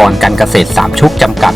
กรณ์การเกษตร3ชุกจำกัด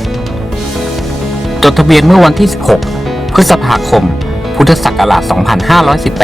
จดทะเบียนเมื่อวันที่ 16 พฤษภาคม พุทธศักราช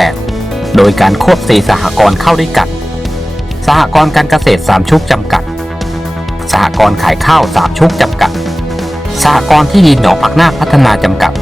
2518 โดยการควบสีสหกรณ์เข้าด้วยกัน สหกรณ์การเกษตร3ชุกจำกัด สหกรณ์ขายข้าว3ชุกจำกัด สหกรณ์ที่ดินหนองผักนาพัฒนาจำกัด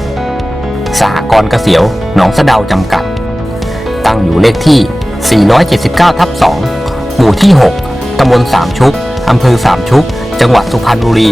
สหกรณ์เกษียวหนองสะเดาจำกัด ตั้งอยู่เลขที่ 479 ทับ 2 หมู่ที่ 6ตำบลสามชุก อำเภอสามชุก จังหวัดสุพรรณบุรี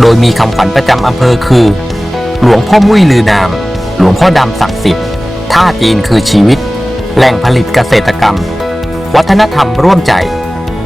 โดยมีคำขวัญประจำอำเภอคือ หลวงพ่อมุ้ยลือนาม หลวงพ่อดำศักดิ์สิทธิ์ท่าจีนคือชีวิต แหล่งผลิตเกษตรกรรม วัฒนธรรมร่วมใจ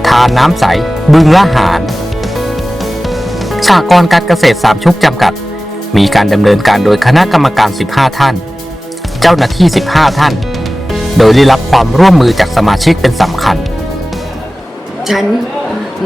ทานน้ำใส บึงละหารสหกรณ์การเกษตรสามชุกจำกัด มีการดำเนินการโดยคณะกรรมการ 15 ท่าน เจ้าหน้าที่ 15 ท่าน โดยได้รับความร่วมมือจากสมาชิกเป็นสำคัญ ฉัน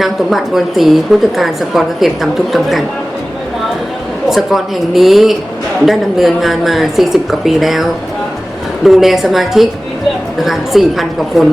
นางสมบัตินวลศรีผู้จัดการสกรเกษตรตำทุกจำกัดสกรแห่งนี้ได้ดำเนินงานมา 40 กว่าปีแล้ว ดูแลสมาชิกนะคะ4,000 กว่าคน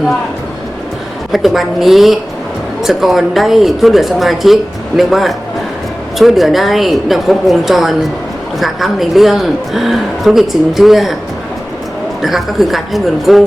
ปัจจุบันนี้สกรได้ช่วยเหลือสมาชิกเรียกว่าช่วยเหลือได้ดังครบวงจรนะคะทั้งในเรื่องธุรกิจสินเชื่อนะคะก็คือการให้เงินกู้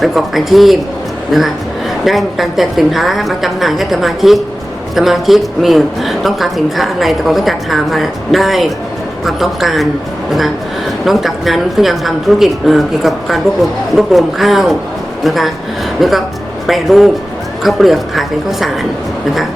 ประกอบอาชีพนะคะ ได้การจัดสินค้ามาจำหน่ายให้สมาชิก สมาชิกมีต้องการสินค้าอะไรแต่ก็จัดหามาได้ความต้องการนะคะนอกจากนั้นก็ยังทำธุรกิจเกี่ยวกับการรวบรวมรวบรวมข้าวนะคะแล้วก็แปรรูปข้าวเปลือกขายเป็นข้าวสารนะคะ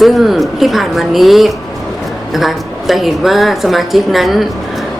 ซึ่งที่ผ่านมานี้นะคะจะเห็นว่าสมาชิกนั้น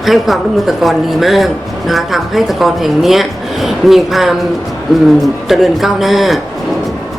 ให้ความร่วมมือตะกรดีมากนะคะทำให้ตะกรแห่งนี้มีความมเจริญก้าวหน้า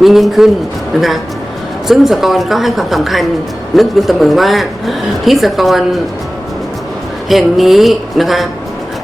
ยิ่งยิ่งขึ้นนะคะ ซึ่งสกรก็ให้ความสำคัญนึกอยู่เสมอว่าที่สกรแห่งนี้นะคะ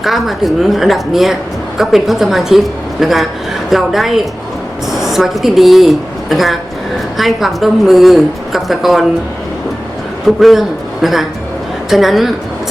ก้าวมาถึงระดับเนี้ยก็เป็นเพราะสมาชิกนะคะ เราได้สมาชิกที่ดีนะคะ ให้ความร่วมมือกับสกรทุกเรื่องนะคะ ฉะนั้น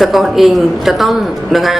สกรเองจะต้องนะคะ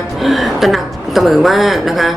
ตระหนักเสมอว่านะคะ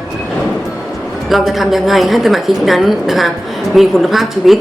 เราจะทำยังไงให้สมาชิกนั้นนะคะมีคุณภาพชีวิต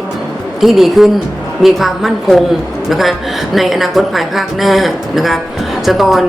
ที่ดีขึ้น มีความมั่นคงนะคะในอนาคตภายภาคหน้านะคะสกร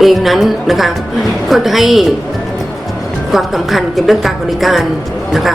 เองนั้นนะคะก็จะให้ความสำคัญเกี่ยวกับเรื่องการบริการนะคะ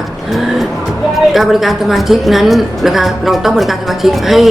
การบริการสมาชิกนั้นนะคะเราต้องบริการสมาชิกให้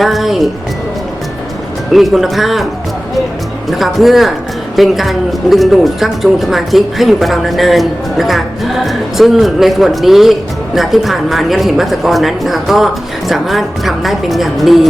ได้มีคุณภาพนะคะเพื่อ เป็นการดึงดูดชักจูงสมาชิกให้อยู่กับเรานานๆนะคะ ซึ่งในส่วนนี้นะที่ผ่านมาเนี่ยเราเห็นว่าสกรนั้นนะคะก็สามารถทำได้เป็นอย่างดี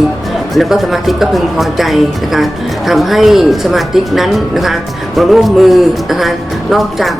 แล้วก็สมาชิกก็พึงพอใจนะคะทำให้สมาชิกนั้นนะคะมาร่วมมือนะคะนอกจาก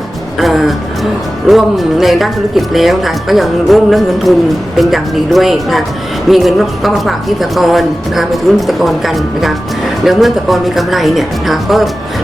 ร่วมในด้านธุรกิจแล้วนะก็ยังร่วมเรื่องเงินทุนเป็นอย่างดีด้วยนะ มีเงินก็มาฝากที่สกรนะคะไปทุนสกรกันนะคะแล้วเมื่อสกรมีกำไรเนี่ยนะคะก็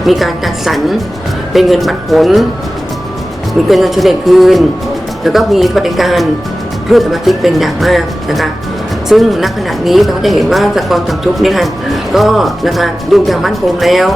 มีการจัดสรรเป็นเงินปันผล มีเงินเฉลี่ยคืน แล้วก็มีสวัสดิการเพื่อสมาชิกเป็นอย่างมากนะคะซึ่งณขณะนี้เราจะเห็นว่าสกรสามชุกเนี่ยค่ะก็นะคะดูอย่างมั่นคงแล้ว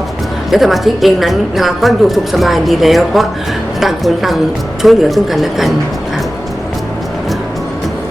และสมาชิกเองนั้นนะคะก็อยู่สุขสบายดีแล้ว เพราะต่างคนต่างช่วยเหลือซึ่งกันและกัน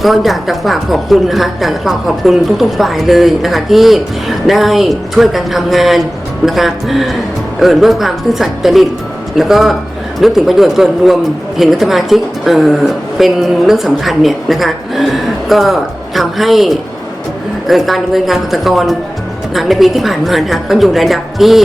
ก็อยากจะฝากขอบคุณนะคะอยากจะฝากขอบคุณทุกๆฝ่ายเลยนะคะที่ได้ช่วยกันทำงานนะคะเออด้วยความซื่อสัตย์จริตแล้วก็นึกถึงประโยชน์ส่วนรวมเห็นสมาชิกเออเป็นเรื่องสำคัญเนี่ยนะคะก็ทำให้การดำเนินงานของสกร ณ์ในปีที่ผ่านมานะคะก็อยู่ในระดับที่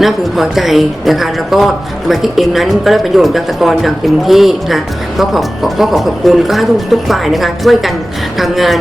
น่าพึงพอใจนะคะแล้วก็สมาชิกเองนั้นก็ได้ประโยชน์จากสกรอย่างเต็มที่นะคะก็ขอก็ขอขอบคุณก็ให้ทุกทุกฝ่ายนะคะช่วยกันทำงาน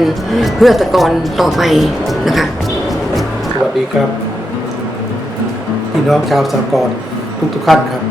เพื่อสกรต่อไปนะคะสวัสดีครับพี่น้องชาวสากลทุกทุกท่านครับ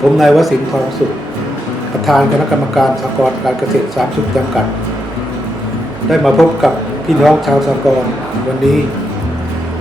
ผมนายวสินทองสุขประธานคณะกรรมการสากลการเกษตรสามสุขจำกัด ได้มาพบกับพี่น้องชาวสากลวันนี้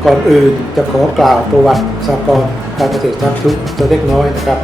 ก่อนอื่นจะขอกล่าวประวัติสากลการเกษตรสามชุกจะเล็กน้อยนะครับ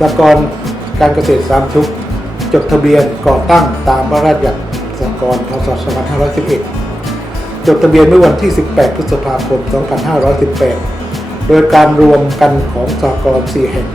สากลการเกษตรสามชุกจดทะเบียนก่อตั้งตามพระราชบัญญัติสากลพศ 2511 จดทะเบียนเมื่อวันที่ 18 พฤษภาคม 2518 โดยการรวมกันของสากล4แห่ง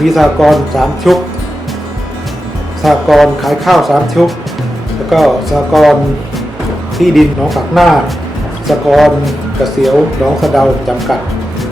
มีสากล3ชุกสากลขายข้าว3ชุก แล้วก็สากลที่ดินหนองฝักหน้า สกรกระเสียวหนองสะเดาจำกัด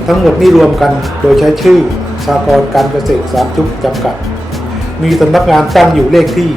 ทั้งหมดนี้รวมกันโดยใช้ชื่อสากรการเกษตรสามชุกจำกัด มีสำนักงานตั้งอยู่เลขที่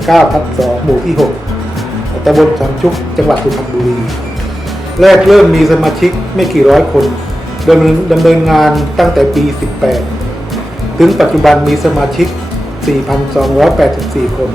479ทับ2หมู่ที่ 6ตำบลสามชุกจังหวัดสุพรรณบุรี แรกเริ่มมีสมาชิกไม่กี่ร้อยคนดำเนินดำเนินงานตั้งแต่ปี 18 ถึงปัจจุบันมีสมาชิก 4,284 คน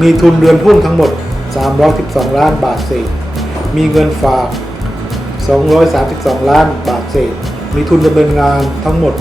มีทุนเดือนหุ้นทั้งหมด 312 ล้านบาทเศษ มีเงินฝาก 232 ล้านบาทเศษ มีทุนดำเนินงานทั้งหมด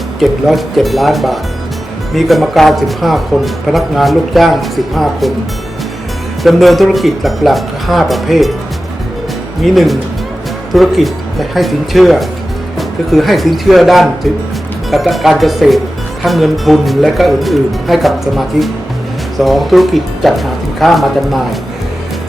717 ล้านบาท มีกรรมการ 15 คน พนักงานลูกจ้าง 15 คนดำเนินธุรกิจหลักๆ 5 ประเภท มีหนึ่งธุรกิจให้สินเชื่อ ก็คือให้สินเชื่อด้านการเกษตรทั้งเงินทุนและก็อื่นๆ ให้กับสมาชิก 2. ธุรกิจจัดหาสินค้ามาจำหน่าย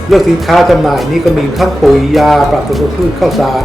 เลือกสินค้าจำหน่ายนี้ก็มีทั้งปุ๋ยยาปรับสมุนพืชข้าวสาร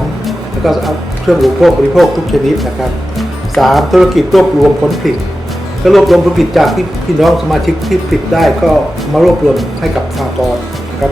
แล้วก็เครื่องอุปโภคบริโภคทุกชนิดนะครับ 3. ธุรกิจรวบรวมผลผลิตก็รวบรวมผลผลิตจากที่พี่น้องสมาชิกที่ผลิตได้ก็มารวบรวมให้กับสหกรนะครับ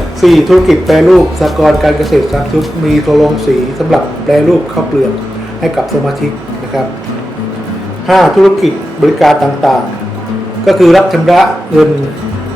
4. ธุรกิจแปรรูปสหกรการเกษตรสามชุดมีโรงสีสำหรับแปรรูปข้าวเปลือกให้กับสมาชิกนะครับ 5. ธุรกิจบริการต่างๆ ก็คือรับชำระเงิน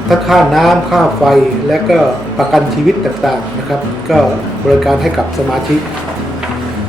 ทั้งค่าน้ำค่าไฟและก็ประกันชีวิตต่างๆนะครับ ก็บริการให้กับสมาชิก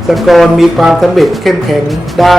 สกรณ์มีความสำเร็จเข้มแข็งได้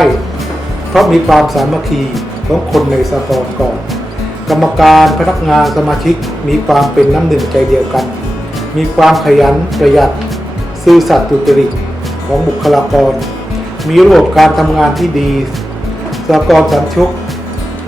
เพราะมีความสามัคคีของคนในสกรก่อน กรรมการพนักงานสมาชิกมีความเป็นน้ำหนึ่งใจเดียวกัน มีความขยันประหยัดซื่อสัตย์สุจริตของบุคลากร มีระบบการทำงานที่ดีสกรสามชุก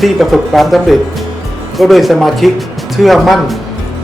ที่ประสบความสำเร็จก็โดวยสมาชิก เชื่อมั่น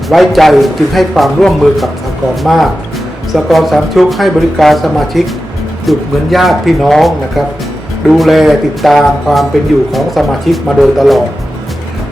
ไว้ใจจึงให้ความร่วมมือกับสหกรมากสหกรสามชุกให้บริการสมาชิกดุดเหมือนญาติพี่น้องนะครับ ดูแลติดตามความเป็นอยู่ของสมาชิกมาโดยตลอด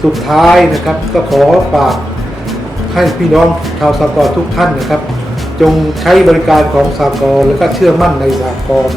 สุดท้ายนะครับก็ขอฝากให้พี่น้องชาวสากลทุกท่านนะครับ จงใช้บริการของสากลและก็เชื่อมั่นในสากล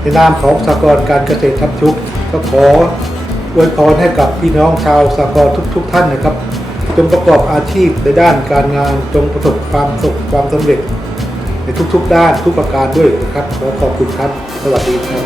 ในนามของสากลการเกษตรทับชุกก็ขอ อวยพรให้กับพี่น้องชาวสากลทุกๆท่านนะครับ จงประกอบอาชีพในด้านการงานจงประสบความสุขความสำเร็จ ในทุกๆ ด้านทุกประการด้วยนะครับขอขอบคุณครับสวัสดีครับ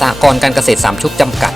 สหกรณ์การเกษตรสามชุกจำกัด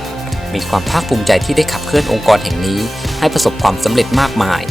มีความภาคภูมิใจที่ได้ขับเคลื่อนองค์กรแห่งนี้ ให้ประสบความสำเร็จมากมาย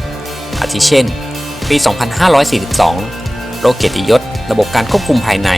อาทิเช่น ปี 2542 โลกเกียรติยศ ระบบการควบคุมภายใน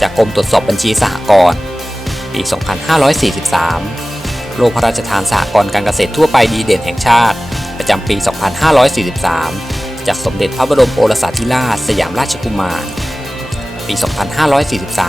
จากกรมตรวจสอบบัญชีสหกรณ์ ปี 2543 โลกพระราชทานสหกรณ์การเกษตรทั่วไปดีเด่นแห่งชาติ ประจำปี 2543 จากสมเด็จพระบรมโอรสาธิราชสยามราชกุมาร ปี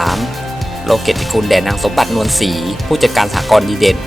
2543 โลกเกียรติคุณแด่นางสมบัตินวลศรีผู้จัดการสหกรณ์ดีเด่น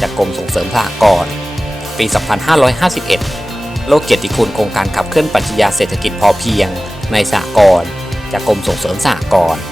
จากกรมส่งเสริมสหกรณ์ ปี 2551 โลกเกียรติคุณโครงการขับเคลื่อนปรัชญาเศรษฐกิจพอเพียง ในสหกรณ์จากกรมส่งเสริมสหกรณ์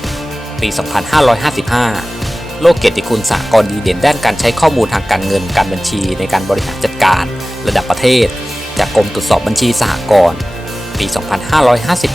ปี 2555 โลกเกียรติคุณสหกรณ์ดีเด่นด้านการใช้ข้อมูลทางการเงินการบัญชีในการบริหารจัดการ ระดับประเทศ จากกรมตรวจสอบบัญชีสหกรณ์ปี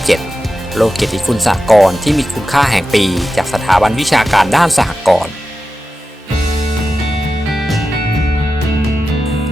2557 โลกเกียรติคุณสหกรณ์ที่มีคุณค่าแห่งปีจากสถาบันวิชาการด้านสหกรณ์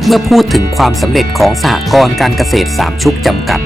เมื่อพูดถึงความสำเร็จของสหกรณ์การเกษตรสามชุกจำกัด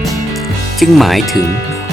จึงหมายถึง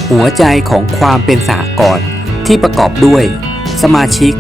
หัวใจของความเป็นสหกรณ์ที่ประกอบด้วย สมาชิก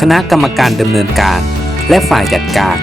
คณะกรรมการดำเนินการ และฝ่ายจัดการ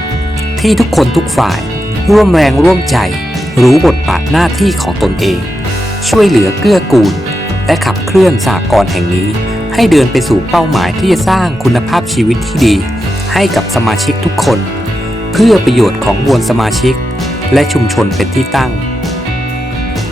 ที่ทุกคนทุกฝ่ายร่วมแรงร่วมใจ รู้บทบาทหน้าที่ของตนเอง ช่วยเหลือเกื้อกูล และขับเคลื่อนสหกรณ์แห่งนี้ ให้เดินไปสู่เป้าหมายที่จะสร้างคุณภาพชีวิตที่ดี ให้กับสมาชิกทุกคน เพื่อประโยชน์ของมวลสมาชิก และชุมชนเป็นที่ตั้ง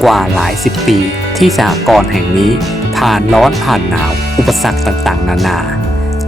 กว่าหลายสิบปีที่สหกรณ์แห่งนี้ผ่านร้อนผ่านหนาว อุปสรรคต่างๆ นานา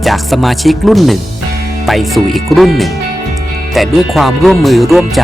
จากสมาชิกรุ่นหนึ่ง ไปสู่อีกรุ่นหนึ่ง แต่ด้วยความร่วมมือร่วมใจ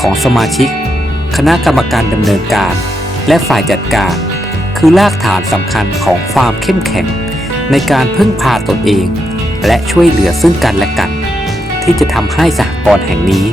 ของสมาชิก คณะกรรมการดำเนินการ และฝ่ายจัดการ คือรากฐานสำคัญของความเข้มแข็ง ในการพึ่งพาตนเอง และช่วยเหลือซึ่งกันและกัน ที่จะทำให้สหกรณ์แห่งนี้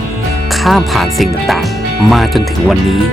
ข้ามผ่านสิ่งต่างๆ มาจนถึงวันนี้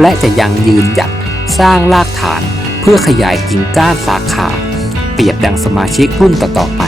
และจะยังยืนหยัดสร้างรากฐานเพื่อขยายกิ่งก้านสาขา เปรียบดังสมาชิกรุ่นต่อๆไป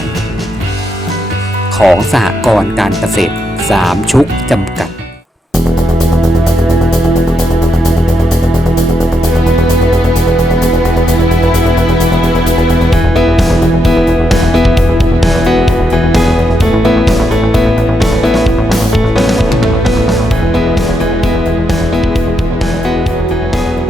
ของสหกรณ์การเกษตรสามชุกจำกัด